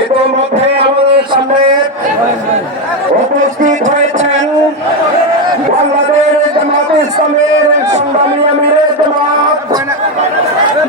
ইতিমধ্যে আমাদের সামনে উপস্থিত হয়েছেন বাংলাদেশ জামাত ইসলামের সংগ্রামী আমির জামাত।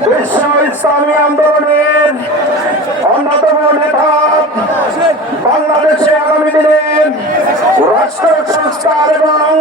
বিশ্ব ইসলামী আন্দোলনের অন্যতম নেতা বাংলাদেশে আগামী দিনে রাষ্ট্র সংস্কার এবং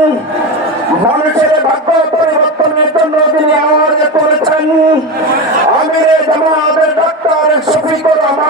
মানুষের ভাগ্য পরিবর্তনের জন্য তিনি আওয়াজ করেছেন।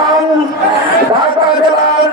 এবং ঢাকা জেলার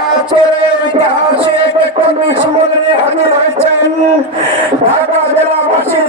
আজকের ঐতিহাসিক কর্মী সম্মেলনে হাজির হয়েছেন ঢাকা জেলাবাসীর